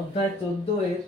অধ্যায় চোদ্দ এর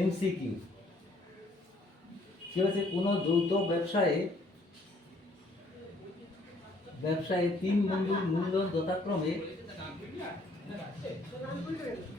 এমসিকিউ কি হচ্ছে কোনো যৌথ ব্যবসায়ে ব্যবসায়ে তিন বন্ধুর মূল্য যথাক্রমে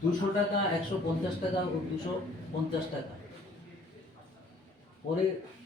দুশো টাকা, একশো পঞ্চাশ টাকা ও দুশো পঞ্চাশ টাকা। পরে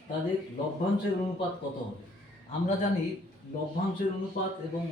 তাদের লভ্যাংশের অনুপাত কত হবে? আমরা জানি লভ্যাংশের অনুপাত এবং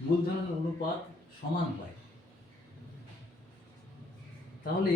মূলধনের অনুপাত সমান পায় তাহলে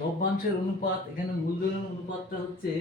লভ্যাংশের অনুপাত, এখানে মূলধনের অনুপাতটা হচ্ছে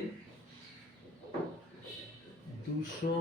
দুশো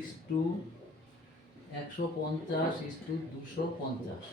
ইস্টু একশো পঞ্চাশ ইস্টু দুশো পঞ্চাশ।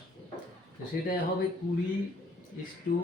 তো সেটাই হবে কুড়ি ইস্টু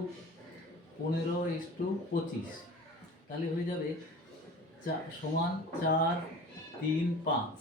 পনেরো ইস্টু পঁচিশ। তাহলে হয়ে যাবে চা, সমান চার তিন পাঁচ।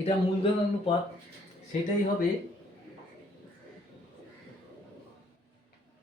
এটা মূলধন অনুপাত। সেটাই হবে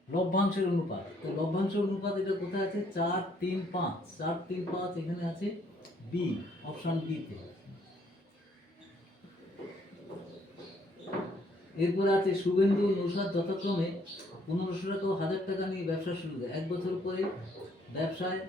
লভ্যাংশের অনুপাত। তো লভ্যাংশের অনুপাত এটা কোথায় আছে? চার তিন পাঁচ। চার তিন পাঁচ এখানে আছে বি অপশান বিতে এরপরে আছে শুভেন্দু নৌসাদ যথাক্রমে পনেরোশো টাকা ও হাজার টাকা নিয়ে ব্যবসা শুরু করে। এক বছর পরে ব্যবসায়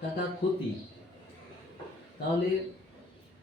টাকা ক্ষতি। তাহলে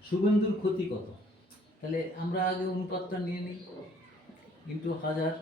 শুভেন্দুর ক্ষতি কত? তাহলে আমরা আগে অনুপাতটা নিয়ে নিই। ইন্টু হাজার।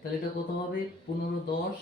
তাহলে এটা কত হবে? পনেরো দশ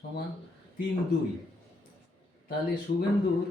সমান তিন দুই। তাহলে শুভেন্দুর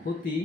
ক্ষতি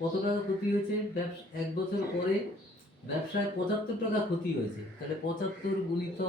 কত টাকা ক্ষতি হয়েছে? এক বছর পরে ব্যবসায় পঁচাত্তর টাকা ক্ষতি হয়েছে। তাহলে পঁচাত্তর গুণিত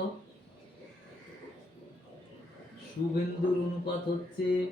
শুভেন্দুর অনুপাত হচ্ছে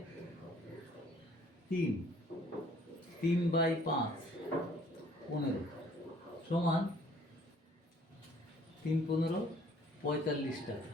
তিন। তিন বাই পাঁচ, পনেরো। সমান তিন পনেরো, পঁয়তাল্লিশ টাকা।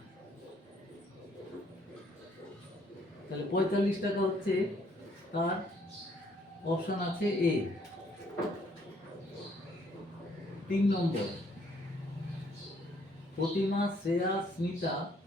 তাহলে পঁয়তাল্লিশ টাকা হচ্ছে তার অপশন আছে এ। তিন নম্বর। প্রতিমা, শ্রেয়া, স্মিতা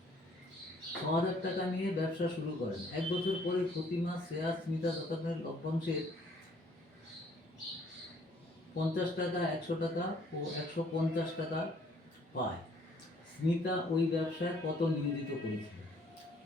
ছ হাজার টাকা নিয়ে ব্যবসা শুরু করেন। এক বছর পরে প্রতিমা, শ্রেয়া, স্মিতা যথাক্রমে লভ্যাংশের পঞ্চাশ টাকা, একশো টাকা ও একশো পঞ্চাশ টাকা পায়। স্মিতা ওই ব্যবসায় কত নিয়োজিত করেছিল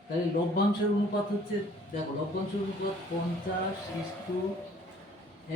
তাহলে লভ্যাংশের অনুপাত হচ্ছে, দেখো, লভ্যাংশের অনুপাত পঞ্চাশ ইস্টু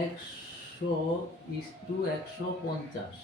একশো ইস্টু একশো পঞ্চাশ।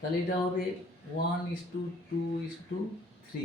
তাহলে এটা হবে one is to two is to three.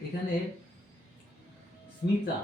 এখানে স্মিতা,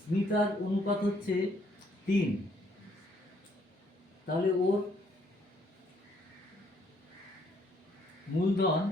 স্মিতার অনুপাত হচ্ছে তিন। তাহলে ওর মূলধন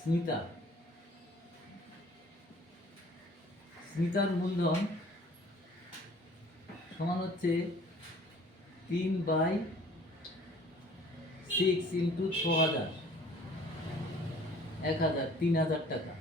স্মিতা। স্মিতার মূলধন সমান হচ্ছে তিন বাই সিক্স ইন্টু ছ হাজার। এক হাজার, তিন হাজার টাকা।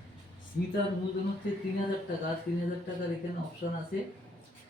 স্মিতার মূলধন হচ্ছে তিন হাজার টাকা। তিন হাজার টাকার এখানে অপশন আছে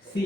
সি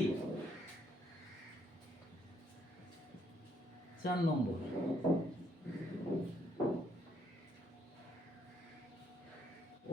চার নম্বর।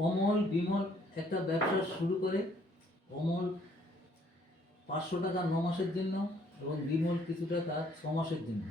অমল বিমল একটা ব্যবসা শুরু করে। অমল পাঁচশো টাকা ন মাসের জন্য এবং বিমল কিছু টাকা ছ মাসের জন্য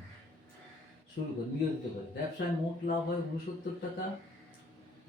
শুরু করে, নিয়োজিত করে। ব্যবসায় মোট লাভ হয় উনসত্তর টাকা।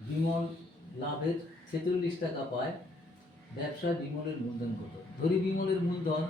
বিমল লাভের ছেচল্লিশ টাকা পায়, ব্যবসায় বিমলের মূলধন কত? ধরি বিমলের মূলধন।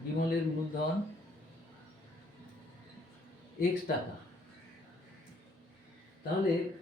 বিমলের মূলধন এক্স টাকা। তাহলে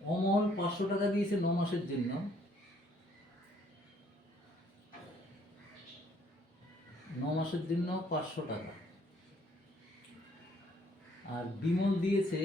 অমল পাঁচশো টাকা দিয়েছে ন মাসের জন্য। ন মাসের জন্য পাঁচশো টাকা। আর বিমল দিয়েছে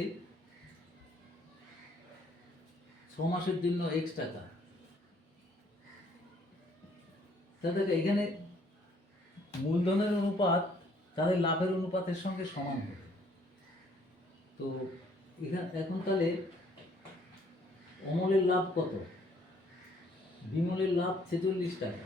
ছ মাসের জন্য এক্স টাকা। তাদের এখানে মূলধনের অনুপাত তাদের লাভের অনুপাতের সঙ্গে সমান হবে। তো এখানে, এখন তাহলে অমলের লাভ কত? বিমলের লাভ ছেচল্লিশ টাকা,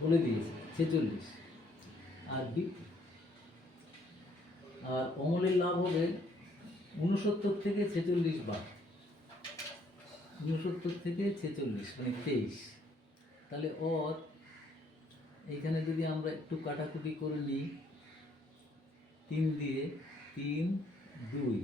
বলে দিয়েছে, ছেচল্লিশ। আর বি আর অমলের লাভ হবে উনসত্তর থেকে ছেচল্লিশ বার। উনসত্তর থেকে ছেচল্লিশ মানে তেইশ। তাহলে অর এইখানে যদি আমরা একটু কাটাকুটি করে নিই, তিন দিয়ে তিন, দুই।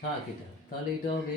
থাক এটা, তাহলে এটা হবে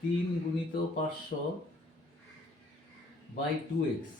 তিন গুণিত পাঁচশো by two x.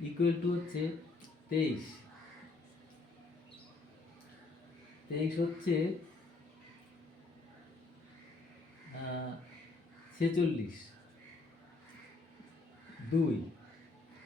Equal to হচ্ছে তেইশ। তেইশ হচ্ছে ছেচল্লিশ। দুই।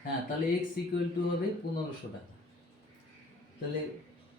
হ্যাঁ তাহলে এক্স ইকুয়াল টু হবে পনেরোশো টাকা। তাহলে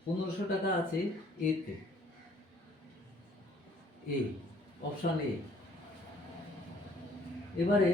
পনেরোশো টাকা আছে এতে এ অপশান এ এবারে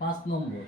পাঁচ নম্বর।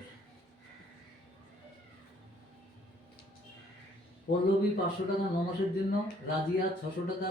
পল্লবী পাঁচশো টাকা ন মাসের জন্য রাজিয়া ছশো টাকা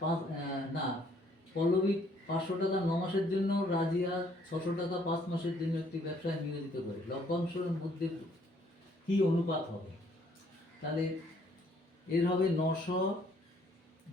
পাঁচ না, পল্লবী পাঁচশো টাকা ন মাসের জন্য রাজিয়া ছশো টাকা পাঁচ মাসের জন্য একটি ব্যবসায় নিয়োজিত করে। লভ্যাংশের মধ্যে কি অনুপাত হবে? তাহলে এর হবে নশো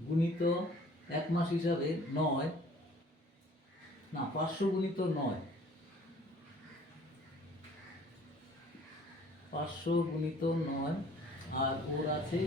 গুণিত এক মাস হিসাবে নয়, না, পাঁচশো গুণিত নয়। পাঁচশো গুণিত নয়, আর ওর আছে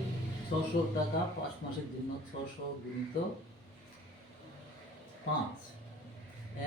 ছশো টাকা, পাঁচ মাসের জন্য ছশো গুণিত পাঁচ।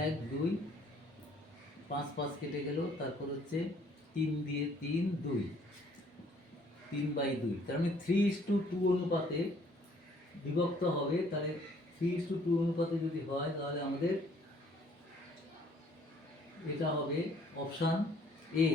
এক, দুই, পাঁচ পাঁচ কেটে গেল, তারপর হচ্ছে তিন দিয়ে তিন, দুই। তিন বাই দুই, তার মানে থ্রি ইস টু টু অনুপাতে বিভক্ত হবে, তাহলে থ্রি ইস টু টু অনুপাতে যদি হয়, তাহলে আমাদের এটা হবে অপশান এ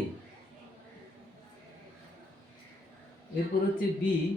এরপর হচ্ছে বি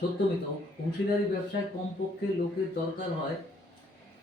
সত্যমিত। অংশীদারি ব্যবসায় কমপক্ষে লোকের দরকার হয়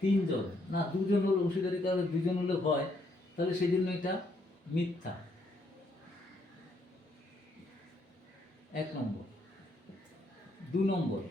তিনজন। না, দুজন হলে অংশীদারি কারণে দুজন হলে হয়। তাহলে সেই জন্য এটা মিথ্যা। এক নম্বর। দু নম্বর।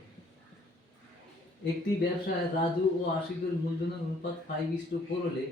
একটি ব্যবসায় রাজু ও আশিকের মূলধনের অনুপাত ফাইভ ইস টু ফোর হলে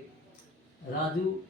রাজু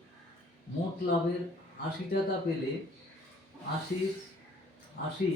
মোট লাভের আশি টাকা পেলে আশি আশি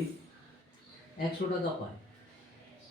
একশো টাকা পায়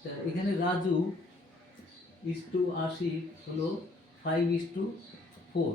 তা এখানে রাজু ইস টু আশি হলো five is to four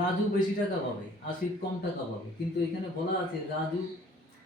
Raju বেশি টাকা পাবে আশি কম টাকা পাবে। কিন্তু এখানে বলা আছে রাজু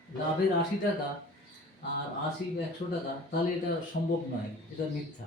লাভের আশি টাকা আর আশি একশো টাকা, তাহলে এটা সম্ভব নয়, এটা মিথ্যা।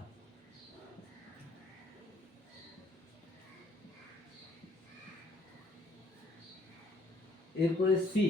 এরপরে সি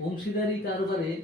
অংশীদারি কারবারে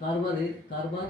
কারবারে, কারবার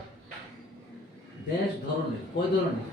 দেশ ধরনের, কয় ধরনের?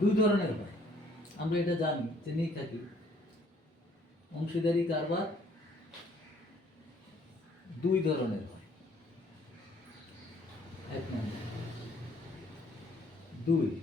দুই ধরনের হয়। আমরা এটা জানি, জেনেই থাকি। অংশীদারি কারবার দুই ধরনের হয়। এক দুই।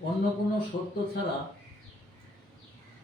অন্য কোনো শর্ত ছাড়া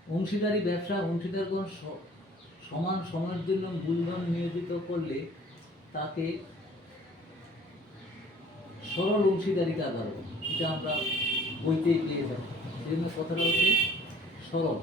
অংশীদারি ব্যবসা, অংশীদারগণ স- সমান সময়ের জন্য মূলধন নিয়োজিত করলে তাকে সরল অংশীদারি কারবার বলে। এটা আমরা বইতেই পেয়ে যাব। সেই জন্য কথাটা হচ্ছে সরল।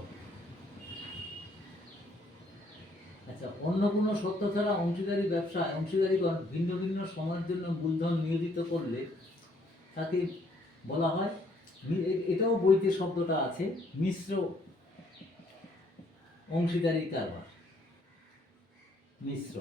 আচ্ছা অন্য কোনো সত্য ছাড়া অংশীদারি ব্যবসায় অংশীদারিগণ ভিন্ন ভিন্ন সময়ের জন্য মূলধন নিয়োজিত করলে তাকে বলা হয় এটাও বইতে শব্দটা আছে, মিশ্র অংশীদারি কারবার মিশ্র।